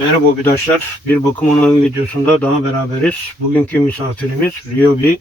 Merhaba arkadaşlar. Bir bakım onarım videosunda daha beraberiz. Bugünkü misafirimiz Ryobi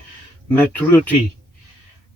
Metruti.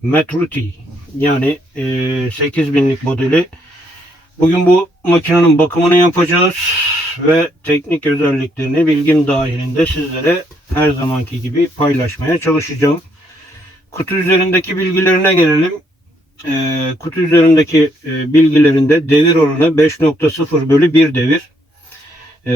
Metruti yani e, 8000'lik modeli. Bugün bu makinenin bakımını yapacağız ve teknik özelliklerini bilgim dahilinde sizlere her zamanki gibi paylaşmaya çalışacağım. Kutu üzerindeki bilgilerine gelelim. E, kutu üzerindeki e, bilgilerinde devir oranı 5.0 bölü 1 devir. Ee,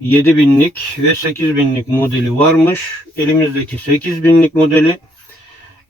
7000'lik ve 8000'lik modeli varmış. Elimizdeki 8000'lik modeli.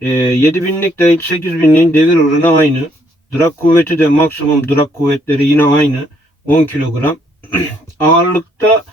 Ee, 7000'lik de 8000'liğin devir oranı aynı. Drag kuvveti de maksimum drag kuvvetleri yine aynı. 10 kilogram. Ağırlıkta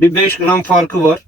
bir 5 gram farkı var.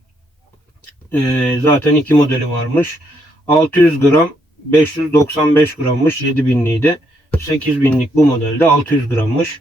Ee, zaten iki modeli varmış. 600 gram 595 grammış 7000'liği de. 8000'lik bu modelde 600 grammış.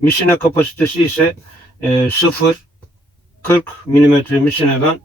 Misina kapasitesi ise e, 0 40 milimetre misineden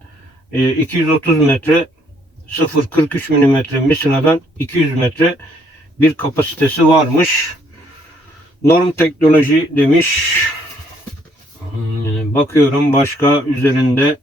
e, 230 metre 0 43 milimetre misineden 200 metre bir kapasitesi varmış. Norm teknoloji demiş. Hmm, Bakıyorum başka üzerinde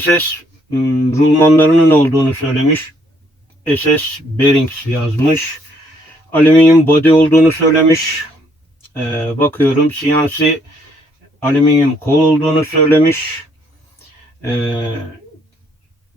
SS hmm, rulmanlarının olduğunu söylemiş. SS bearings yazmış. Alüminyum body olduğunu söylemiş. Ee, bakıyorum CNC alüminyum kol olduğunu söylemiş. Ee,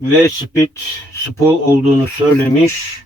ve speed spool olduğunu söylemiş.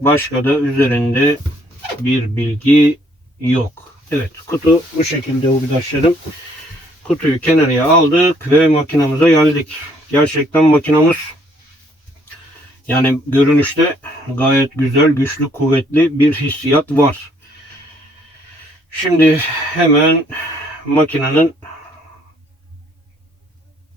Başka da üzerinde bir bilgi yok. Evet kutu bu şekilde arkadaşlarım. Kutuyu kenarıya aldık ve makinamıza geldik. Gerçekten makinamız yani görünüşte gayet güzel, güçlü, kuvvetli bir hissiyat var. Şimdi hemen makinenin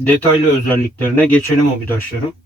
detaylı özelliklerine geçelim obidaşlarım.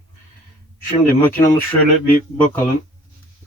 Şimdi makinamız şöyle bir bakalım.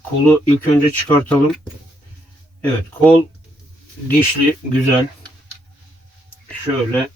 Kolu ilk önce çıkartalım. Evet kol dişli güzel. Şöyle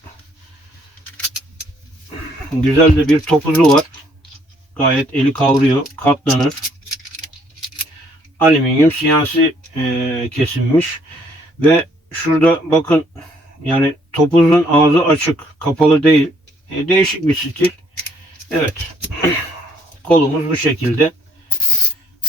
güzel de bir topuzu var. Gayet eli kavruyor. Katlanır. Alüminyum CNC e, kesilmiş. Ve şurada bakın yani topuzun ağzı açık, kapalı değil. E, değişik bir stil. Evet. Kolumuz bu şekilde.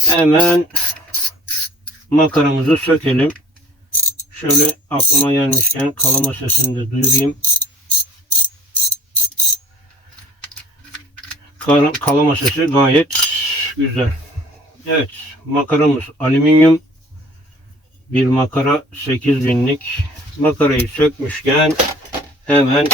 Hemen makaramızı sökelim. Şöyle aklıma gelmişken kalama sesini de duyurayım. Kalama sesi gayet güzel. Evet, makaramız alüminyum. Bir makara 8000'lik. Makarayı sökmüşken hemen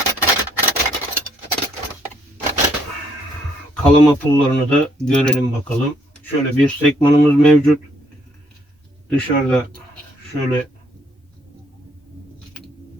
kalama pullarını da görelim bakalım. Şöyle bir sekmanımız mevcut. Dışarıda şöyle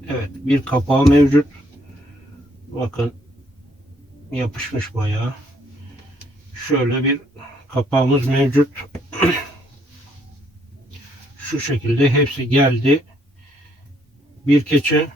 evet bir kapağı mevcut. Bakın yapışmış bayağı. Şöyle bir kapağımız mevcut. Şu şekilde hepsi geldi. Bir keçe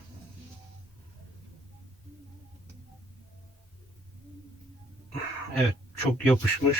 Evet çok yapışmış.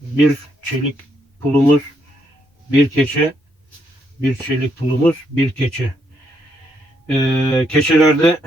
Bir çelik pulumuz, bir keçe, bir çelik pulumuz, bir keçe. Ee, keçelerde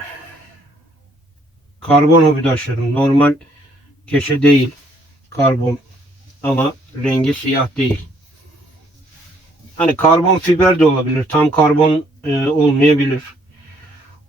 karbon hobidaşlarım. Normal keçe değil. Karbon ama rengi siyah değil. Hani karbon fiber de olabilir. Tam karbon e, olmayabilir.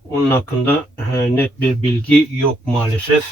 Onun hakkında e, net bir bilgi yok maalesef.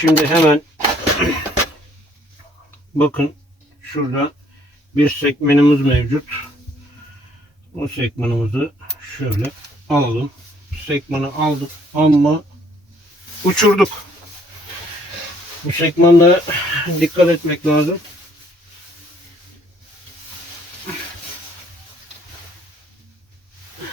Şimdi hemen bakın şurada bir sekmenimiz mevcut. O sekmanımızı şöyle alalım. Sekmanı aldık ama uçurduk. Bu sekmanda dikkat etmek lazım.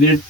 Bir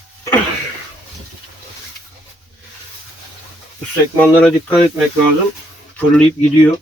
bu sekmanlara dikkat etmek lazım. Fırlayıp gidiyor.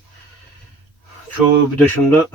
Çoğu bir dışında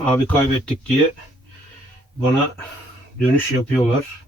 abi kaybettik diye bana dönüş yapıyorlar.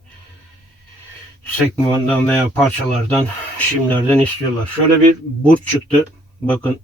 Sekmandan veya parçalardan, şimlerden istiyorlar. Şöyle bir burç çıktı. Bakın.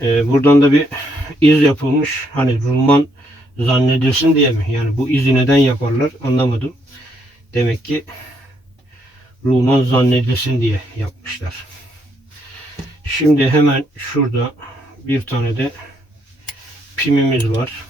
Ee, buradan da bir iz yapılmış. Hani rulman zannedilsin diye mi? Yani bu izi neden yaparlar anlamadım. Demek ki rulman zannedilsin diye yapmışlar. Şimdi hemen şurada bir tane de pimimiz var.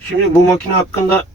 Şimdi bu makine hakkında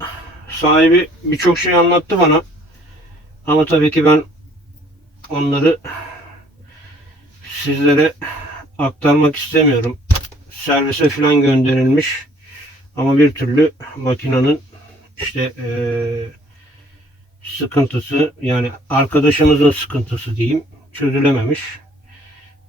sahibi birçok şey anlattı bana. Ama tabii ki ben onları sizlere aktarmak istemiyorum. Servise falan gönderilmiş. Ama bir türlü makinenin işte eee, sıkıntısı yani arkadaşımızın sıkıntısı diyeyim çözülememiş.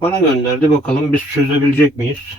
Bana gönderdi bakalım biz çözebilecek miyiz?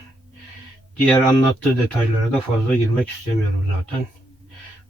Diğer anlattığı detaylara da fazla girmek istemiyorum zaten.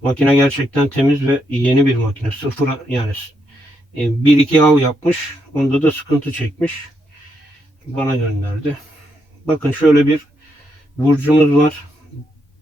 Makine gerçekten temiz ve yeni bir makine. Sıfır yani e, bir iki av yapmış. Onda da sıkıntı çekmiş. Bana gönderdi. Bakın şöyle bir burcumuz var.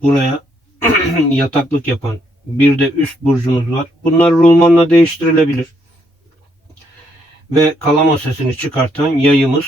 Buraya yataklık yapan bir de üst burcumuz var. Bunlar rulmanla değiştirilebilir. Ve kalama sesini çıkartan yayımız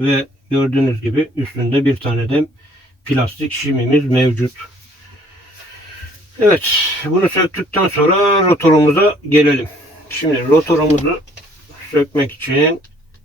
ve gördüğünüz gibi üstünde bir tane de plastik şimimiz mevcut. Evet, bunu söktükten sonra rotorumuza gelelim. Şimdi rotorumuzu sökmek için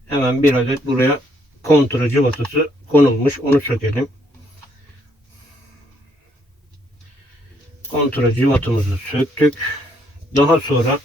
hemen bir adet buraya kontra cıvatası konulmuş. Onu sökelim. Kontra cıvatımızı söktük. Daha sonra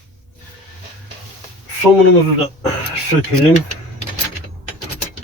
somunumuzu da sökelim.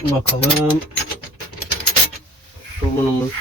Bakalım. Somunumuz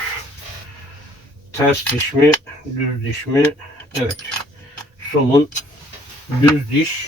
ters diş mi, düz diş mi? Evet. Somun düz diş.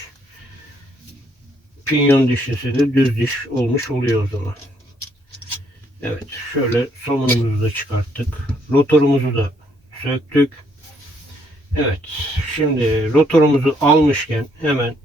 Pinyon dişlisi de düz diş olmuş oluyor o zaman. Evet. Şöyle somunumuzu da çıkarttık. Rotorumuzu da söktük. Evet. Şimdi rotorumuzu almışken hemen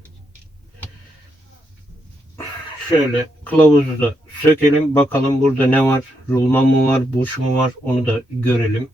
şöyle kılavuzu da sökelim. Bakalım burada ne var? Rulman mı var? Burç mu var? Onu da görelim.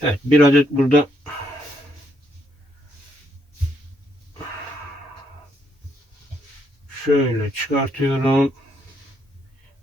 Evet. Bir adet burada şöyle çıkartıyorum.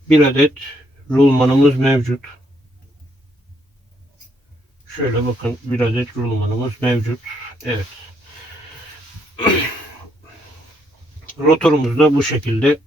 Bir adet rulmanımız mevcut. Şöyle bakın bir adet rulmanımız mevcut. Evet. Rotorumuz da bu şekilde.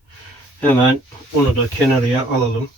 Hemen onu da kenarıya alalım.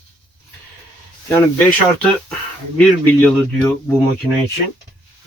Yani 5 artı 1 bilyalı diyor bu makine için.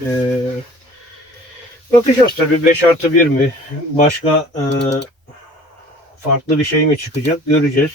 Ee, bakacağız tabii 5 artı 1 mi? Başka e, farklı bir şey mi çıkacak? Göreceğiz.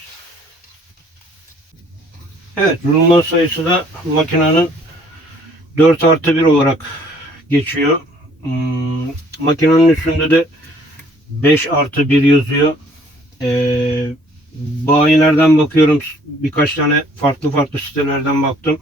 Evet, rulman sayısı da makinenin 4 artı 1 olarak geçiyor. Hmm, makinenin üstünde de 5 artı 1 yazıyor. Ee, bayilerden bakıyorum. Birkaç tane farklı farklı sitelerden baktım.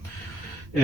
Ee,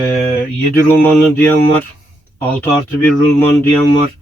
7 rulmanlı diyen var. 6 artı 1 rulman diyen var.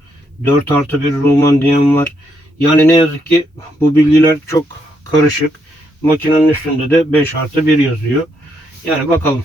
4 artı 1 rulman diyen var. Yani ne yazık ki bu bilgiler çok karışık. Makinenin üstünde de 5 artı 1 yazıyor. Yani bakalım.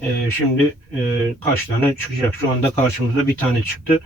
Ee, şimdi e, kaç tane çıkacak? Şu anda karşımıza bir tane çıktı.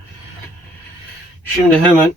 Şimdi hemen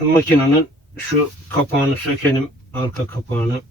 makinenin şu kapağını sökelim. Arka kapağını.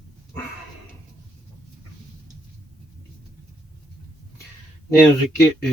Ne yazık ki e,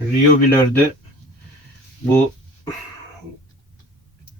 Ryobi'lerde bu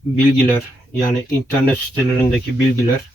bilgiler yani internet sitelerindeki bilgiler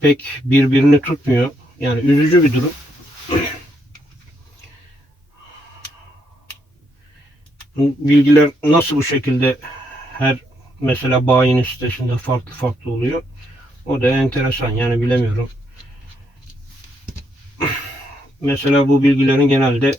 pek birbirini tutmuyor. Yani üzücü bir durum. Bilgiler nasıl bu şekilde her mesela bayinin sitesinde farklı farklı oluyor. O da enteresan yani bilemiyorum. Mesela bu bilgilerin genelde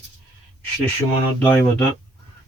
işte Shimano Daiva'da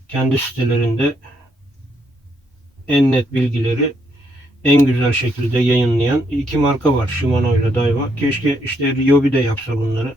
kendi sitelerinde en net bilgileri en güzel şekilde yayınlayan iki marka var Shimano ile Daiwa. Keşke işte Ryobi de yapsa bunları.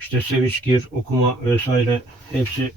İşte Savage Gear, Okuma vesaire hepsi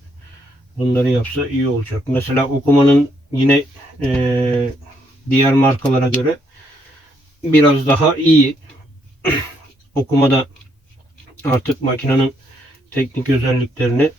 bunları yapsa iyi olacak. Mesela Okuma'nın yine e, diğer markalara göre biraz daha iyi. Okumada artık makinenin teknik özelliklerini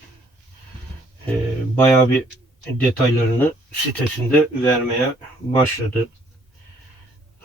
e, bayağı bir detaylarını sitesinde vermeye başladı.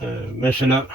E, mesela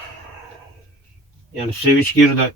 yani Savage Gear'da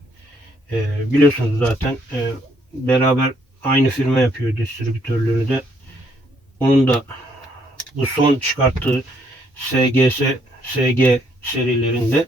e, biliyorsunuz zaten e, beraber aynı firma yapıyor distribütörlüğünü de Onun da bu son çıkarttığı SGS, SG serilerinde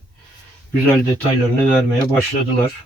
güzel detaylarını vermeye başladılar.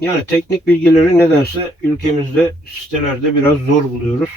Yani teknik bilgileri nedense ülkemizde sitelerde biraz zor buluyoruz.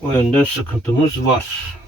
O yönden sıkıntımız var.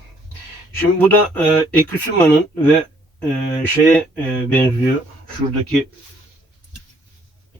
Şimdi bu da e, Ekusuma'nın ve e, şeye e, benziyor. Şuradaki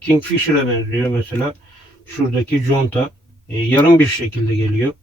Kingfisher'a benziyor mesela. Şuradaki conta e, yarım bir şekilde geliyor.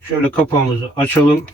Şöyle kapağımızı açalım.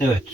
Evet.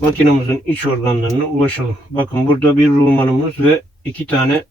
Makinamızın iç organlarına ulaşalım. Bakın burada bir rulmanımız ve iki tane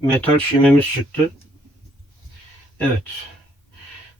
metal şimemiz çıktı. Evet.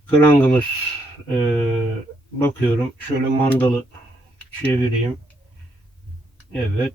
Krangımız e, bakıyorum. Şöyle mandalı çevireyim. Evet.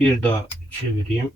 Bir daha çevireyim.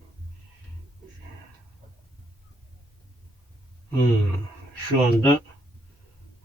Hmm, şu anda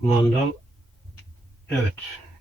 mandal evet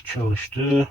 çalıştı.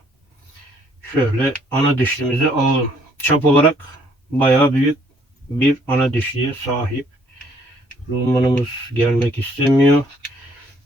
Şöyle ana dişlimizi alalım. Çap olarak bayağı büyük bir ana dişliye sahip. Rulmanımız gelmek istemiyor.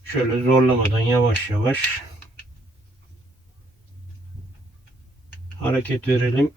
Şöyle zorlamadan yavaş yavaş hareket verelim.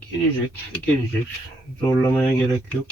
Gelecek, gelecek. Zorlamaya gerek yok.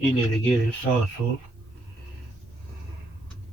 İleri geri sağ sol.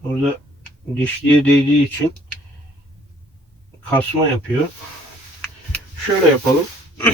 Orada dişliye değdiği için kasma yapıyor. Şöyle yapalım.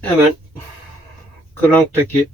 Hemen kranktaki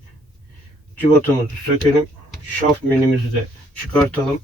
civatamızı sökelim. Şaft minimizi de çıkartalım.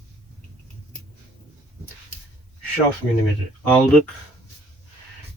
Şaft minimizi aldık.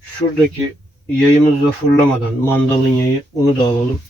Şuradaki yayımızla fırlamadan mandalın yayı onu da alalım.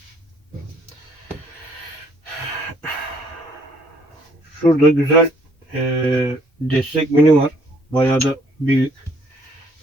Şurada güzel eee, destek mini var. Bayağı da büyük.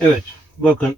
Evet. Bakın.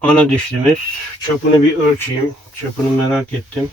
Ana dişlimiz. Çapını bir ölçeyim. Çapını merak ettim.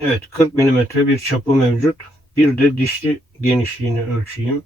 Evet 40 mm bir çapı mevcut. Bir de dişli genişliğini ölçeyim.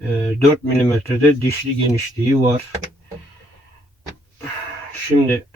Ee, 4 mm'de dişli genişliği var. Şimdi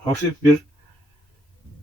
hafif bir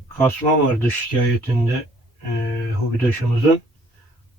kasma vardı şikayetinde e, hobidaşımızın.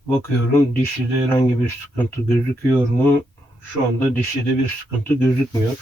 Bakıyorum dişlide herhangi bir sıkıntı gözüküyor mu? Şu anda dişlide bir sıkıntı gözükmüyor.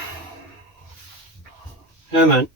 Hemen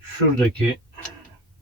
şuradaki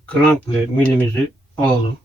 krank ve milimizi alalım.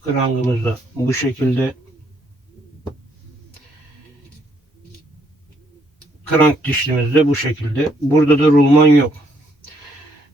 Krankımız da bu şekilde krank dişlimiz de bu şekilde. Burada da rulman yok.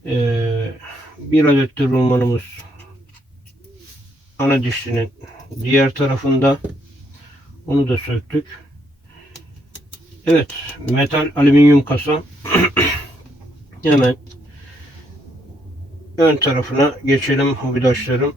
Ee, bir adet de rulmanımız ana dişlinin diğer tarafında. Onu da söktük. Evet, metal alüminyum kasa. Hemen ön tarafına geçelim hobidaşlarım.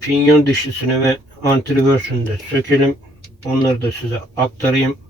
Pinyon dişlisini ve antireversünü de sökelim. Onları da size aktarayım.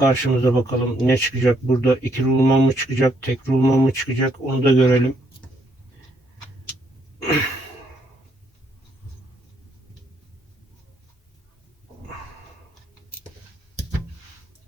Karşımıza bakalım ne çıkacak. Burada iki rulman mı çıkacak, tek rulman mı çıkacak onu da görelim.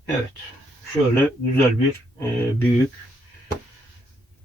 Evet. Şöyle güzel bir e, büyük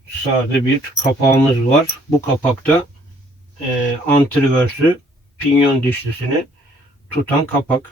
sade bir kapağımız var. Bu kapakta e, antireversü pinyon dişlisini tutan kapak.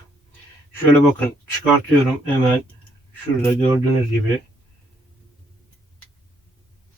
Şöyle bakın çıkartıyorum hemen şurada gördüğünüz gibi.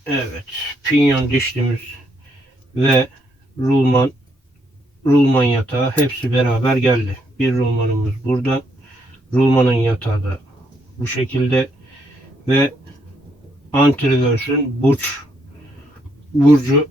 Evet. Pinyon dişlimiz ve rulman rulman yatağı hepsi beraber geldi. Bir rulmanımız burada. Rulmanın yatağı da bu şekilde ve antirevers'ün burç burcu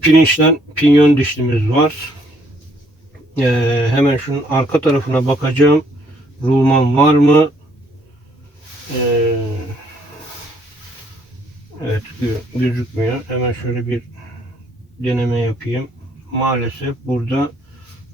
pirinçten pinyon dişlimiz var. Ee, hemen şunun arka tarafına bakacağım. Rulman var mı? Ee, evet gö- gözükmüyor. Hemen şöyle bir deneme yapayım. Maalesef burada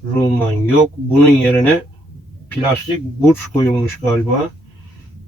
rulman yok. Bunun yerine plastik burç koyulmuş galiba.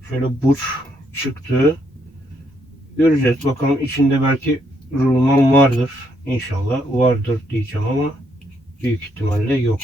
Şöyle burç çıktı. Göreceğiz. Bakalım içinde belki rulman vardır. İnşallah vardır diyeceğim ama büyük ihtimalle yok.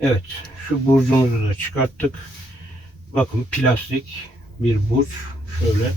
Evet. Şu burcumuzu da çıkarttık. Bakın plastik bir burç. Şöyle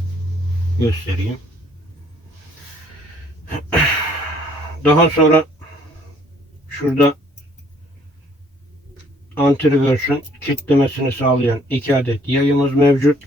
göstereyim. Daha şurada anti-reverse'ün kilitlemesini sağlayan iki adet yayımız mevcut.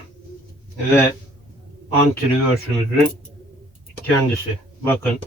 Ve anti-reverse'ümüzün kendisi. Bakın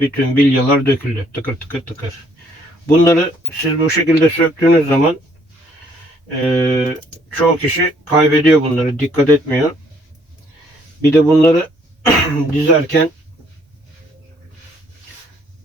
bütün bilyalar döküldü. Tıkır tıkır tıkır. Bunları siz bu şekilde söktüğünüz zaman eee çoğu kişi kaybediyor bunları. Dikkat etmiyor. Bir de bunları dizerken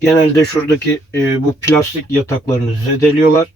genelde şuradaki e, bu plastik yataklarını zedeliyorlar.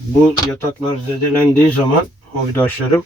Bu yataklar zedelendiği zaman hobidaşlarım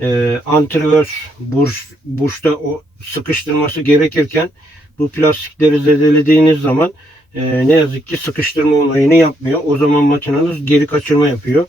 e, antrivers burç, burçta o sıkıştırması gerekirken bu plastikleri zedelediğiniz zaman e, ne yazık ki sıkıştırma olayını yapmıyor. O zaman makineniz geri kaçırma yapıyor.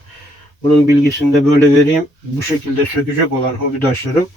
Bunun bilgisini de böyle vereyim. Bu şekilde sökecek olan hobidaşlarım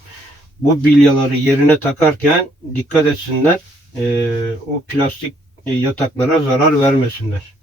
bu bilyaları yerine takarken dikkat etsinler. E, o plastik yataklara zarar vermesinler.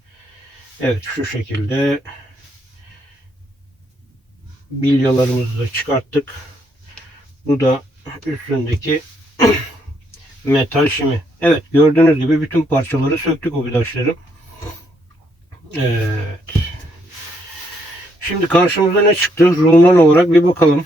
Evet şu şekilde bilyalarımızı da çıkarttık. Bu da üstündeki metal şimi. Evet gördüğünüz gibi bütün parçaları söktük o vidaşlarım. Evet. Şimdi karşımıza ne çıktı? Rulman olarak bir bakalım.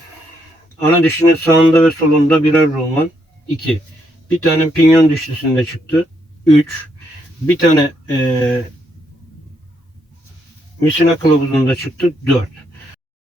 Ana dişinin sağında ve solunda birer rulman. 2. Bir tane pinyon dişlisinde çıktı. 3. Bir tane e, misina kılavuzunda çıktı. 4.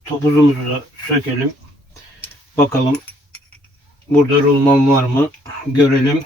Topuzumuzu da sökelim. Bakalım burada rulman var mı? Görelim.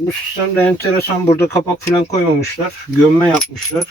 Bu sistemde enteresan burada kapak falan koymamışlar. Gömme yapmışlar.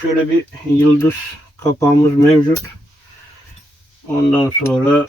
Şöyle bir yıldız kapağımız mevcut. Ondan sonra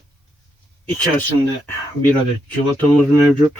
içerisinde bir adet cıvatamız mevcut.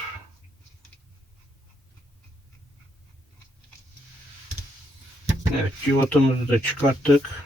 Evet cıvatamızı da çıkarttık.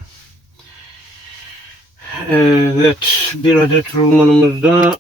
Evet bir adet rulmanımız da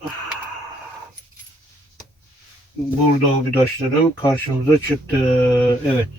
burada obidaşlarım karşımıza çıktı. Evet.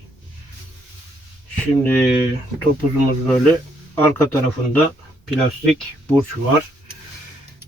Şimdi topuzumuz böyle arka tarafında plastik burç var.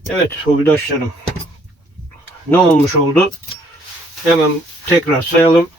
Evet hobidaşlarım ne olmuş oldu? Hemen tekrar sayalım.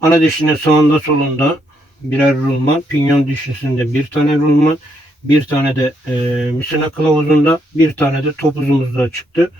Ana dişinin sağında solunda birer rulman, pinyon dişlisinde bir tane rulman, bir tane de e, misina kılavuzunda, bir tane de topuzumuzda çıktı.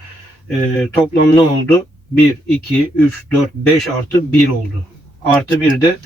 E, toplam ne oldu? 1, 2, 3, 4, 5 artı 1 oldu. Artı 1 de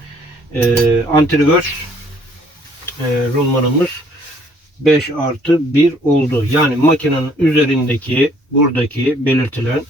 e, anti-reverse e, rulmanımız 5 artı 1 oldu. Yani makinenin üzerindeki buradaki belirtilen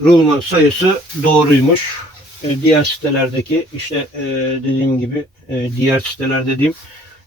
rulman sayısı doğruymuş. E, diğer sitelerdeki işte e, dediğim gibi e, diğer siteler dediğim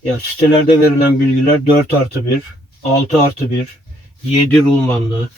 ya sitelerde verilen bilgiler 4 artı 1, 6 artı 1, 7 rulmanlı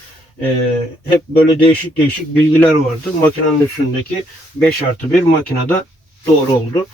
e, hep böyle değişik değişik bilgiler vardı. Makinenin üstündeki 5 artı 1 makinede doğru oldu.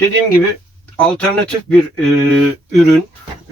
Dediğim gibi alternatif bir e, ürün.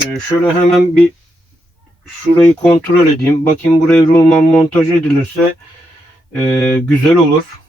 E, şöyle hemen bir şurayı kontrol edeyim. Bakayım buraya rulman montaj edilirse e, güzel olur.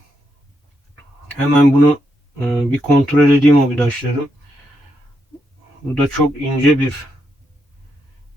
Hemen bunu e, bir kontrol edeyim arkadaşlarım. Bu da çok ince bir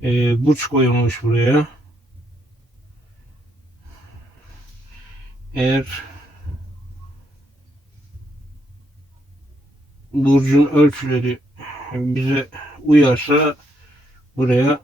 e, burç koyulmuş buraya. Eğer burcun ölçüleri bize uyarsa buraya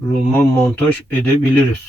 rulman montaj edebiliriz.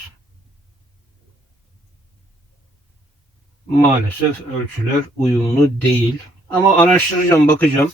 Maalesef ölçüler uyumlu değil. Ama araştıracağım, bakacağım.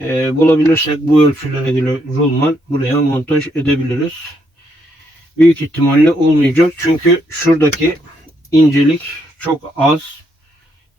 Ee, bulabilirsek bu ölçülere göre rulman buraya montaj edebiliriz. Büyük ihtimalle olmayacak. Çünkü şuradaki incelik çok az.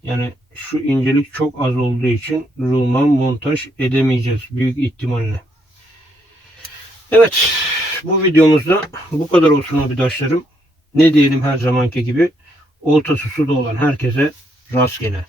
Yani şu incelik çok az olduğu için rulman montaj edemeyeceğiz büyük ihtimalle. Evet bu videomuzda bu kadar olsun abidaşlarım. Ne diyelim her zamanki gibi oltası suda olan herkese rastgele.